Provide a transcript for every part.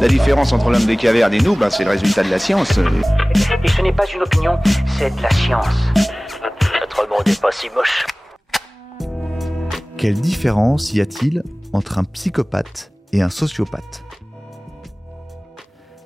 La différence entre l'homme des cavernes et nous, ben, c'est le résultat de la science. Et ce n'est pas une opinion, c'est de la science. Notre monde n'est pas si moche. Quelle différence y a-t-il entre un psychopathe et un sociopathe?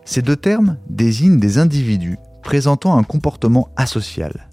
Ces deux termes désignent des individus présentant un comportement asocial.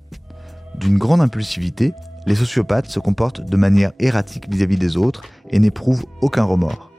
D'une grande impulsivité, les sociopathes se comportent de manière erratique vis-à-vis des autres et n'éprouvent aucun remords.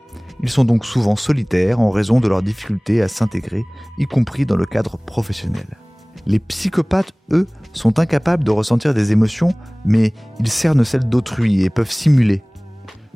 Ils sont donc souvent solitaires en raison de leur difficulté à s'intégrer, y compris dans le cadre professionnel. Les psychopathes, eux, sont incapables de ressentir des émotions, mais ils cernent celles d'autrui et peuvent simuler.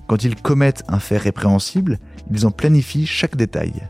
Quand ils commettent un fait répréhensible, ils en planifient chaque détail.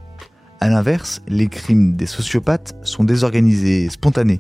A l'inverse, les crimes des sociopathes sont désorganisés et spontanés.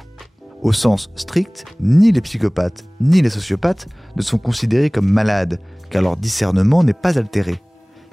Au sens strict, ni les psychopathes ni les sociopathes ne sont considérés comme malades, car leur discernement n'est pas altéré.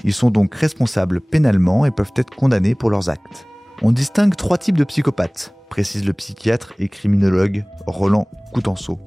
Ils sont donc responsables pénalement et peuvent être condamnés pour leurs actes. On distingue trois types de psychopathes, précise le psychiatre et criminologue Roland Coutenceau.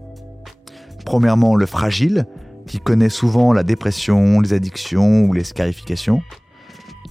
Premièrement, le fragile, qui connaît souvent la dépression, les addictions ou les scarifications.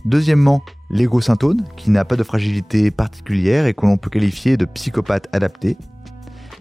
Deuxièmement, l'égosyntone, qui n'a pas de fragilité particulière et que l'on peut qualifier de psychopathe adapté.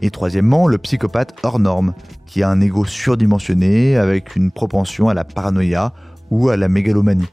Et troisièmement, le psychopathe hors norme, qui a un ego surdimensionné avec une propension à la paranoïa ou à la mégalomanie.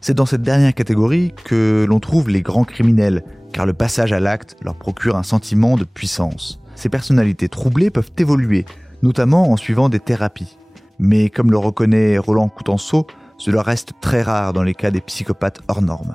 C'est dans cette dernière catégorie que l'on trouve les grands criminels, car le passage à l'acte leur procure un sentiment de puissance. Ces personnalités troublées peuvent évoluer, notamment en suivant des thérapies. Mais comme le reconnaît Roland Coutenceau, cela reste très rare dans les cas des psychopathes hors normes.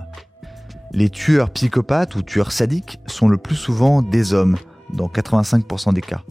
Les tueurs psychopathes ou tueurs sadiques sont le plus souvent des hommes, dans 85% des cas.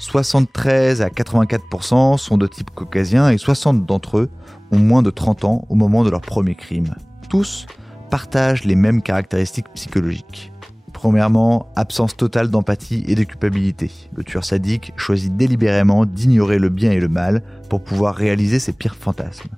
73 à 84% sont de type caucasien et 60 d'entre eux ont moins de 30 ans au moment de leur premier crime. Tous partagent les mêmes caractéristiques psychologiques. Premièrement, absence totale d'empathie et de culpabilité. Le tueur sadique choisit délibérément d'ignorer le bien et le mal pour pouvoir réaliser ses pires fantasmes.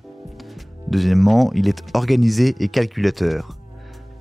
Deuxièmement, il est organisé et calculateur.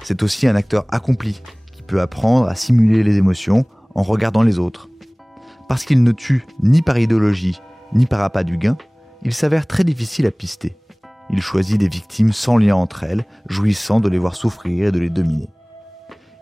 C'est aussi un acteur accompli qui peut apprendre à simuler les émotions en regardant les autres. Parce qu'il ne tue ni par idéologie ni par appât du gain, il s'avère très difficile à pister. Il choisit des victimes sans lien entre elles, jouissant de les voir souffrir et de les dominer.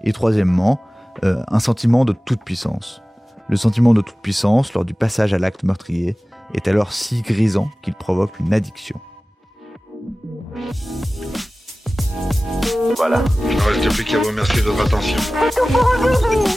Et troisièmement, euh, un sentiment de toute puissance. Le sentiment de toute puissance lors du passage à l'acte meurtrier est alors si grisant qu'il provoque une addiction. Voilà. Il ne reste plus qu'à vous remercier de votre attention.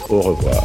Au revoir.